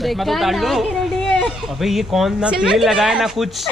देखा ना कि रेडी अबे ये कौन ना तेल की लगाए ना कुछ?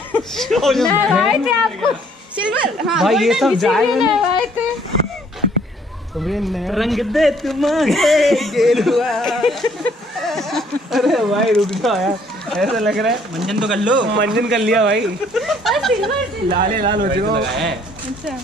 आपको। सिल्वर? हाँ भाई ये सब जाए रंग दे गेरुआ अरे भाई रुक जाओ यार। ऐसा लग रहा है मंजन तो कर लो। मंजन कर लिया भाई। लाले लाल हो चुका है। अच्छा।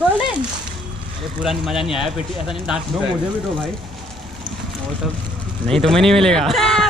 गोल्डन अरे पूरा नहीं मज़ा नहीं आया पेटी ऐसा नहीं डांट दो मुझे भी दो भाई। वो सब नहीं तुम्हें नहीं मिलेगा। आपने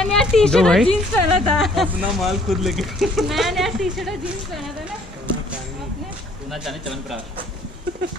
नया नया टी शर्ट और जीन्स पहना था। अपना माल खुद लेके। नया नया टी शर्ट और जीन्स पहना था ना।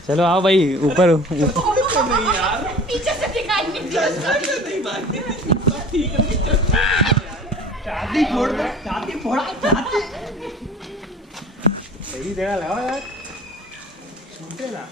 चलो आओ भाई ऊपर। पीछे से दिखाई नहीं दिया। चांदी फोड़ दो चांदी फोड़ा चांदी सही जगह लगाओ यार। छूटे ना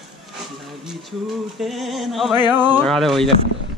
छूटे ओ भाई ओ वही लगा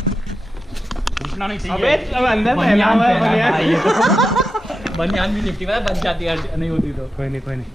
नहीं अबे चाहिए। अब अंदर पहना हुआ है बनियान। बनियान भी निपटी पता बन जाती है नहीं होती तो। कोई नहीं कोई नहीं।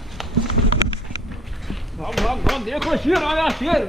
देखो शेर आ गया शेर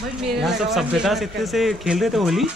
भाई मेरे यहाँ सब सभ्यता से इतने से खेल रहे थे होली?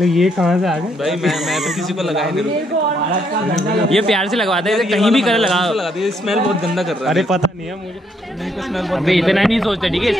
लेकिन ये कहाँ से आ गए? भाई मैं मैं तो किसी को लगाया नहीं मेरे ये प्यार से लगवाते हैं कहीं भी लगाओ। लगा स्मेल बहुत गंदा कर रहा है। अरे पता नहीं है मुझे। नहीं को स्मेल बहुत अबे इतना नहीं सोचते ठीक है?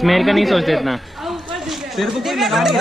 स्मेल का नहीं सोचते इतना। तेरे को कोई लगा नहीं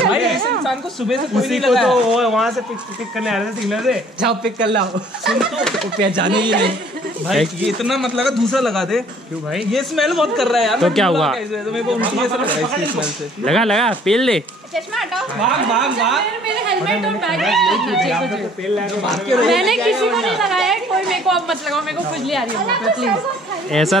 है इस इंसान को सुबह से कोई नहीं लगा। तो वो वहाँ से पिक पिक करने आ रहे थे सिग्नल से। जाओ पिक कर लाओ। सुन तो वो पहचाने ही नहीं। भाई ये इतना मत लगा दूसरा लगा दे। क्यों भाई? ये स्मेल बहुत कर रहा है यार तो क्या हुआ? तो मेरे को ऐसा लग स्मेल से। लगा लगा पेल दे। चश्मा हटाओ। भाग भाग भाग। मेरे मेरे हेलमेट और बैग नीचे कुछ तेल लगा मैंने किसी को नहीं लगाया कोई मेरे को अब मत लगाओ मेरे को खुजली आ रही है। प्लीज़ ऐसा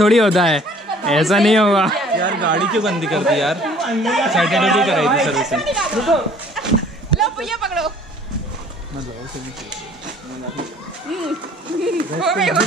थोड़ी होता है ऐसा नहीं होगा। यार गाड़ी क्यों गंदी कर दी यार? सैटरडे भी कराई थी सर्विसिंग लो भैया पकड़ो।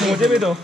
मुझे भी दो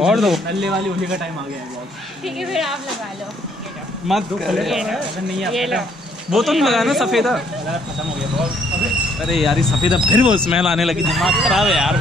और दो नल्ले वाली होली का टाइम आ गया है ठीक है फिर आप लगा लो मत ये लो वो तो नहीं लगा ना सफेदा अरे यार ये सफेदा फिर वो स्मेल आने लगी दिमाग खराब है यार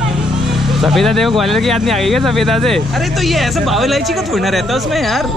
सफेदा देखो ग्वालियर की याद नहीं आई क्या सफेदा से अरे तो ये ऐसा बाबा इलायची का थोड़ी रहता है उसमें यार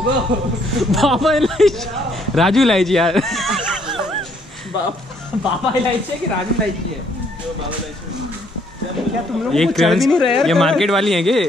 बाबा इलायची राजू इलायची यार बाबा इलायची है कि राजू इलायची है क्या तुम लोग ये चढ़ भी नहीं रहे ये मार्केट वाली है के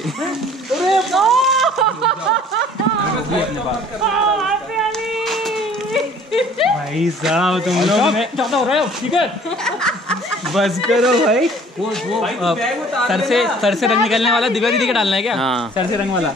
भाई साहब तुम लोग ज़्यादा हो रहा है ठीक है बस करो भाई वो वो सर से सर से रंग निकलने वाला दिव्या दीदी का डालना है क्या हाँ सर से रंग वाला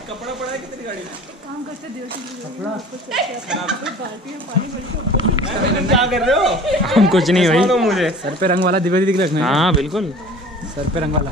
क्या कर रहे हो? कुछ नहीं भाई। मुझे। सर पे रंग वाला दिव्या का रखना है हाँ बिल्कुल। सर पे रंग वाला।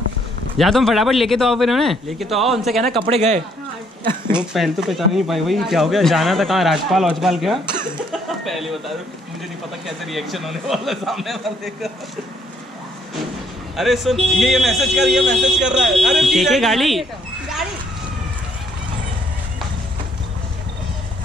या तुम फटाफट लेके तो आओ फिर उन्हें। लेके तो आओ उनसे कहना कपड़े गए। वो पहन तो पहचान नहीं पाई भाई क्या हो गया? जाना था कहाँ? राजपाल वाजपाल क्या पहले बता दो मुझे नहीं पता कैसे रिएक्शन होने वाला सामने वाले का। अरे सुन ये ये मैसेज कर ये मैसेज कर रहा है। अरे ठीक है गाड़ी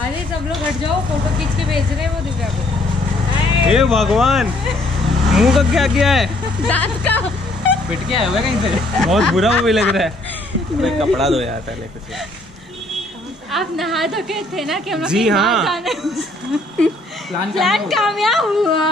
अरे सब लोग हट जाओ फ़ोटो खींच के भेज रहे हैं वो दिव्या को। हे भगवान मुँह का क्या किया है? दांत का। पिट के आया हुआ है कहीं से? बहुत बुरा मूवी लग रहा है। अरे कपड़ा दो यार पहले कुछ। आप नहा धो के थे ना कि हम लोग जी हाँ। बाहर जाना। प्लान प्लान कामयाब हुआ।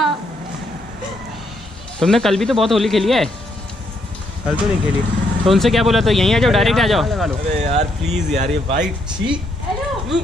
तुमने कल भी तो बहुत होली खेली है? कल तो नहीं खेली। तो उनसे क्या बोला तो यहीं आ जाओ डायरेक्ट आ जाओ। लगा अरे यार प्लीज़ यार ये वाइट छी हेलो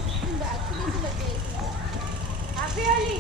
हैप्पी होली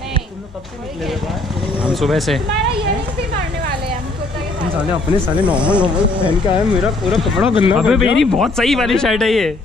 नहीं हम सुबह से। तुम्हारा इयरिंग्स भी मारने वाले हैं हम सोचा कि साथ- साले अपने साले नॉर्मल नॉर्मल पहन के आए मेरा पूरा कपड़ा गंदा अबे मेरी बहुत सही वाली शर्ट है ये।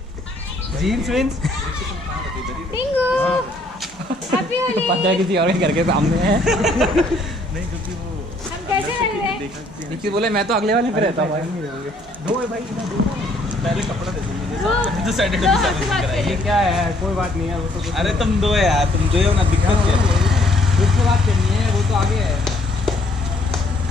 जीन्स वीन्स टिंगू हैप्पी होली पता है किसी और के घर के सामने है। हम कैसे लग रहे हैं? निखिल बोले मैं तो अगले वाले पे रहता हूँ जो सैटरडे दो हाथ से बात करिए क्या है? कोई बात नहीं है वो तो अरे तुम दो यार तुम दो हो ना दिक्कत क्या उससे बात करनी है वो तो आगे है।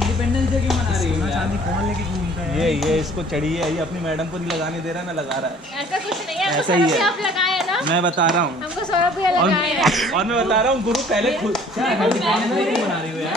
इंडिपेंडेंस डे क्यों मना रही है यार? कौन लेके घूमता है? ये ये इसको चढ़ी है ये अपनी मैडम को नहीं लगाने दे रहा ना लगा रहा है। ऐसा कुछ नहीं है ऐसा ही है। आप लगाए ना? मैं बता रहा हूँ। हमको सौ रुपया लगाए और मैं बता रहा हूँ गुरु पहले खुद रही है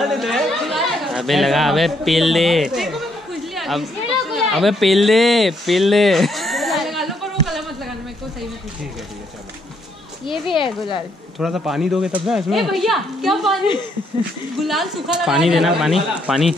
अबे लगा अबे पील दे अब अबे पील दे पील दे गुलाल लगा लो पर वो कलर मत लगाना मेरे को सही में खुजली ठीक है ठीक है चलो ये भी है गुलाल। थोड़ा सा पानी दोगे तब ना इसमें? भैया क्या पानी? गुलाल सूखा लगा पानी देना पानी पानी।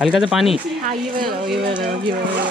हल्का सा पानी। हाँ ये वाला ये वाला ये वाला।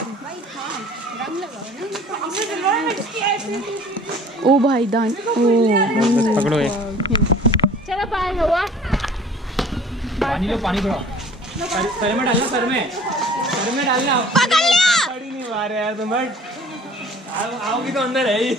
ओ भाई दान। ओ बस पकड़ो ये। चलो पार हुआ पानी लो पानी थोड़ा सर में डालना सर में। सर में डालना। पकड़ लिया। पड़ नहीं पा रहे यार तुम बट आओ- आओगी तो अंदर है ही।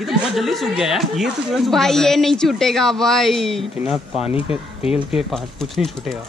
ये तो बहुत जल्दी सूख गया यार। ये तो तुरंत सूख भाई ये नहीं छूटेगा भाई। बिना पानी के तेल के पास कुछ नहीं छूटेगा।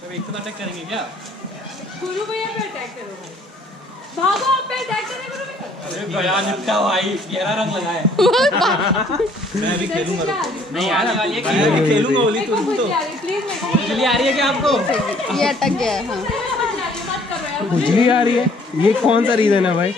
सब एक साथ अटैक करेंगे क्या? गुरु भैया पे अटैक करो भाई। भागो आप पे अटैक करे गुरु भैया। अरे भैया निपटा भाई गहरा रंग लगा है मैं भी खेलूँगा। है? नहीं यार ये मैं भी खेलूँगा तो को तुम तो। खुजली आ रही है है क्या आपको? ये अटक गया हाँ। है खुजली आ रही है। ये कौन सा रीजन है भाई?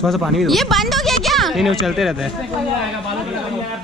थोड़ा सा पानी भी दो। ये बंद हो गया क्या? नहीं नहीं वो चलते रहता है।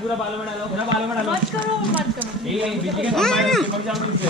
पूरा बालों में डालो पूरा बालों में डालो मत करो मत करो यही यही बिजली के खंभा चिपक जाओगे इससे।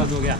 बस गया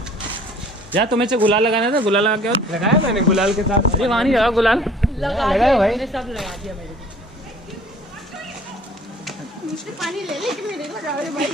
यार तुम्हें से गुलाल लगाना था? गुलाल लगा के लगाया मैंने गुलाल के साथ। अरे वहाँ नहीं लगा गुलाल। लगा लगाया भाई। सब लगा दिया मेरे भाई।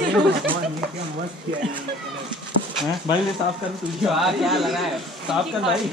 भाई ने साफ़ कर तू यार क्या लगा है? साफ़ कर भाई।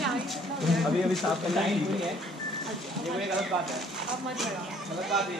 अभी अभी साफ़ कर टाइम नहीं है। ये कोई गलत बात है। अब मत लगाओ। गलत बात है।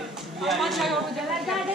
अब मत मुझे। लगा दे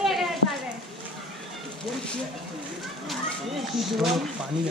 पानी है।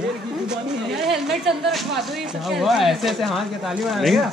हेलमेट अंदर रखवा दो ये सब हुआ? ऐसे ऐसे हाथ के ताली बना देगा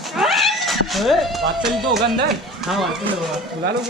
बात तो होगा अंदर? हाँ बात होगा। बुला लो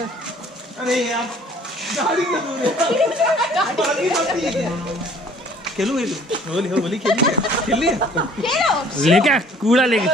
अरे यार गाड़ी में दूर है खेलू खेलू होली होली खेली है? खेली। है लेके कूड़ा लेके।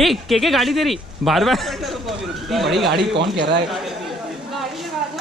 ए के के गाड़ी तेरी? बार बार। इतनी बड़ी गाड़ी कौन कह रहा है? गाड़ी लगा दो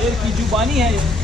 ये की जुबानी है ये।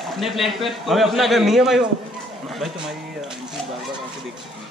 अपने प्लेट पे अबे अपना घर नहीं है भाई वो। भाई तुम्हारी आंटी बार बार आके देख सकती है।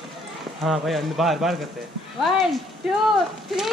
हाँ भाई अंदर बाहर बाहर करते हैं। वन टू थ्री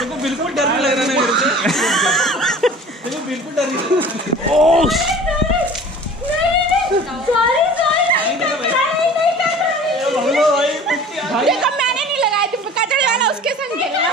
देखो बिल्कुल डर नहीं लग रहा ना मेरे से। देखो बिल्कुल डर नहीं लग रहा। देखो मैंने नहीं लगाया तुम कचड़े वाला उसके संग खेलना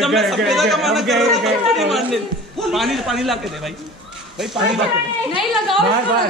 जब मैं सफेदा का माना कर रहा था तब नहीं मानने पानी पानी ला के दे भाई भाई पानी ला के दे नहीं लगाओ बाहर, बाहर।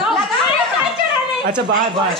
अच्छा बाहर बाहर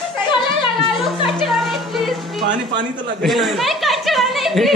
पानी पानी तो ला के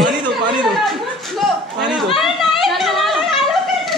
पानी दो पानी दो पानी दो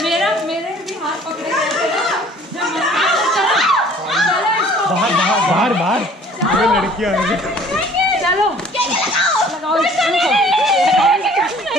मेरा मेरे भी हाथ पकड़े बाहर बाहर बाहर बाहर लड़कियाँ हैं चलो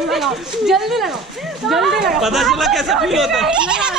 लगाओ जल्दी लगाओ जल्दी लगाओ। पता चला कैसा फील होता है?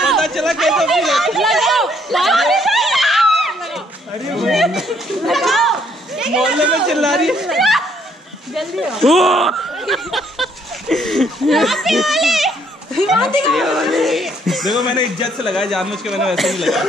पता चला कैसा फील होता लगाओ है मोहल्ले में चिल्ला रही है। जल्दी लगाओ। देखो मैंने इज़्ज़त से लगाया जानबूझ के मैंने वैसे ही लगाया।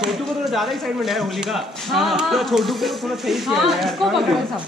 छोटू को थोड़ा ज़्यादा एक्साइटमेंट है होली का। तो छोटू को थोड़ा सही किया हाँ है यार इसको पकड़ो सब।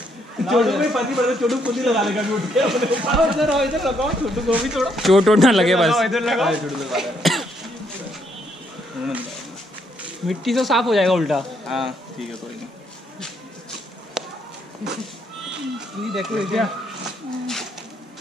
छोटू को पति पड़ता छोटू खुद ही लगा लेगा उठ के इधर आओ इधर लगाओ छोटू को भी थोड़ा चोट ना लगे बस। इधर लगाओ। मिट्टी से साफ़ हो जाएगा उल्टा। हाँ ठीक है कोई नहीं। क्या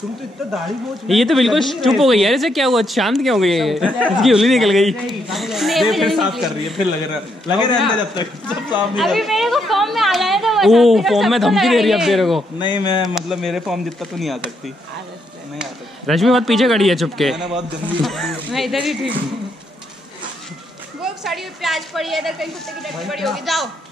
तुम तो इतना दाढ़ी मोच ये तो बिल्कुल चुप हो गई यार इसे क्या हुआ? शांत क्यों हो गई ये? इसकी उंगली निकल गई। ये फिर साफ़ कर रही है फिर लगे रह लगे रहने जब तक जब साफ़ नहीं अभी मेरे को फॉर्म में आ जाए तो ओ फॉर्म में धमकी दे रही है अब तेरे को। नहीं मैं मतलब मेरे फॉर्म जितना तो नहीं आ सकती। नहीं आ सकती। रश्मि बहुत पीछे खड़ी है चुपके मैंने बहुत गंदी मैं इधर ही ठीक वो साड़ी में प्याज पड़ी है इधर कहीं कुत्ते की टट्टी पड़ी होगी। जाओ।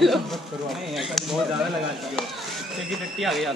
लो। नहीं ऐसा बहुत ज़्यादा लगा दी हो टट्टी आ गई हाथ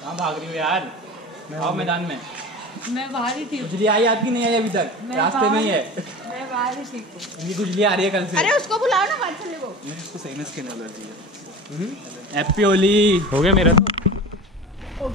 कहाँ भाग रही हो यार? आओ मैदान में। मैं बाहर ही ठीक हूँ आई आपकी नहीं आई अभी तक? रास्ते में ही है। मैं बाहर ही ठीक हूँ इनकी खुजली आ रही है कल से। अरे उसको बुलाओ ना बात चले को। इसको सही में स्किन एलर्जी है। हैप्पी होली हो गया मेरा तो।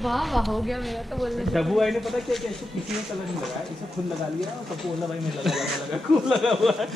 वाह वाह हो गया मेरा तो बोलने से। डब्बू ने पता क्या क्या इसको किसी ने कलर नहीं लगाया इसे खुद लगा लिया और सबको बोला भाई मैं लगा लगा लगा खूब लगा हुआ है।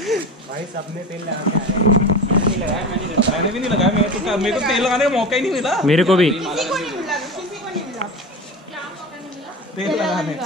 भाई सबने तेल लगा के मैंने भी नहीं लगाया मेरे को मेरे को तेल लगाने का मौका ही नहीं मिला। मेरे को भी। किसी को नहीं मिला। किसी को नहीं मिला तेल लगाने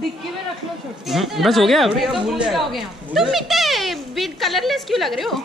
डिक्की में रख लो छोटी हम्म, बस हो गया। भूल जाओगे तुम इतने कलरलेस क्यों लग रहे हो?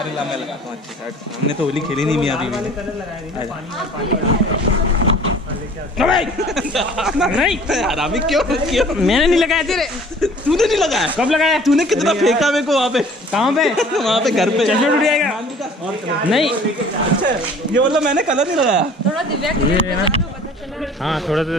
अरे ला मैं लगाता हूँ अच्छी साइड हमने तो होली खेली नहीं मियाँ लगाया नहीं। हरामी क्यों? क्यों? मैंने नहीं लगाया। तेरे तूने नहीं लगाया? कब लगाया? तूने कितना फेंका मेरे को वहाँ पे? कहाँ पे? वहाँ पे घर पे। चश्मा टूट जाएगा। नहीं। अच्छा ये मतलब मैंने कलर नहीं लगाया। थोड़ा दिव्या के लिए बचा लो पता चला। हाँ थोड़ा सा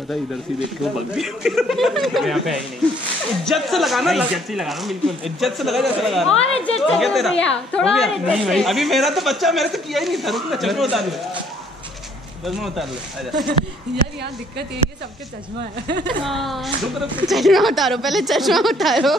पता इधर से देख के वो यहाँ पे नहीं। इज़्ज़त से लगाना बिल्कुल। इज़्ज़त से लगा जैसे लगा रहा और इज़्ज़त से तेरा? इज़्ज़त से अभी मेरा तो बच्चा मैंने तो किया ही नहीं था रुक ना चश्मा उतार ले चश्मा उतार ले। यार यहाँ दिक्कत ये है कि सबके चश्मा है। हाँ। रुक चश्मा उतारो पहले चश्मा उतारो।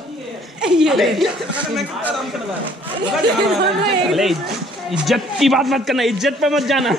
इज़्ज़त की बात मत करना इज़्ज़त पे मत जाना।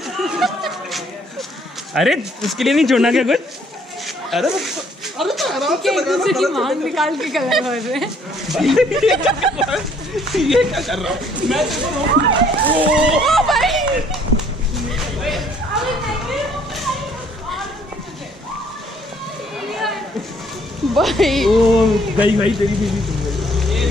अरे उसके लिए नहीं छोड़ना क्या कुछ? अरे तो- अरे तो आराम से एक दूसरे की मांग निकाल के भर रहे हैं। ये क्या कर रहा हूँ? मैं रोक ओ भाई! भाई। गई गई तेरी बीवी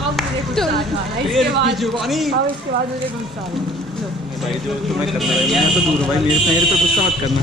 अब मुझे गुस्सा आ रहा है। इसके बाद जुबानी। अब इसके बाद मुझे गुस्सा आ रहा है। भाई जो है मैं तो दूर भाई मेरे पे पे गुस्सा मत करना।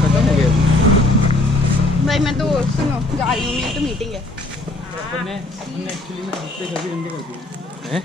खत्म हो गया। भाई मैं तो सुनो जा रही हूँ मेरी तो मीटिंग है। हमने हमने एक्चुअली में हफ़्ते घर भी कर दिए। हैं?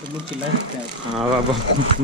सब लोग चिल्ला सकते हैं। हाँ अब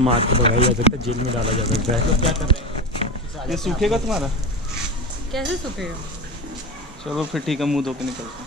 मार के भगाया जा सकता है जेल में डाला जा सकता है। क्या कर रहे हैं? ये सूखेगा तुम्हारा? कैसे सूखेगा चलो फिर ठीक है मुँह धो के निकलते हैं।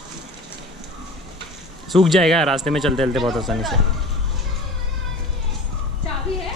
सूख जाएगा रास्ते में चलते चलते बहुत आसानी से। चाबी है?